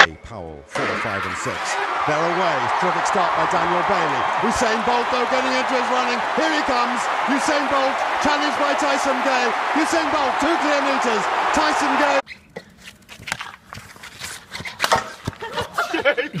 Powell, four, five, and six. They're away. Terrific start by Daniel Bailey. Usain Bolt, though, getting into his running. Here he comes. Usain Bolt, challenged by Tyson Gay. Usain Bolt, two clear meters. Tyson Gay.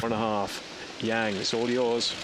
One and a half. Yang, it's all yours.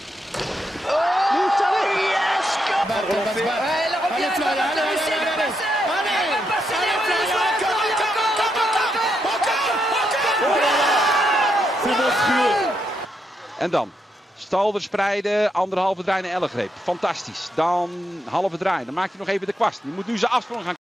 En dan stalder spreiden, anderhalve draai naar ellegreep. Fantastisch. Dan halve draai. Dan maakt hij nog even de kwast. Die moet nu zijn afsprong gaan